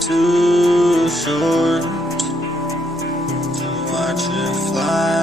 too short to watch it fly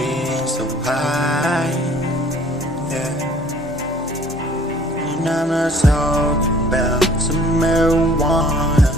being so high. Yeah, and I'm not talking about some marijuana.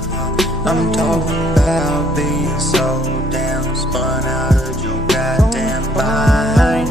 I'm talking about being so damn spun out of your goddamn mind,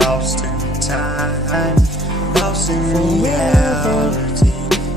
lost in time, lost in reality.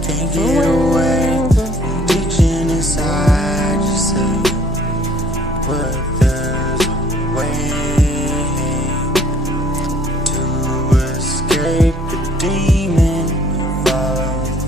Can't get away from addiction inside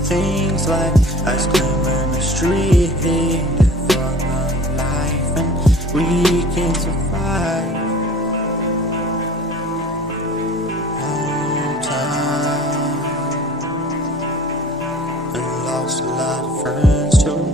things like ice cream in the street for a life, and we can survive. Time. And lost a lot of friends too.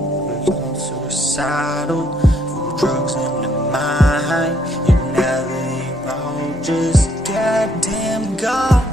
Become suicidal from drugs in the mind, and now they all just goddamn gone.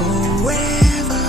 Forever,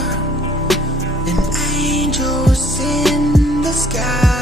and angels in the sky.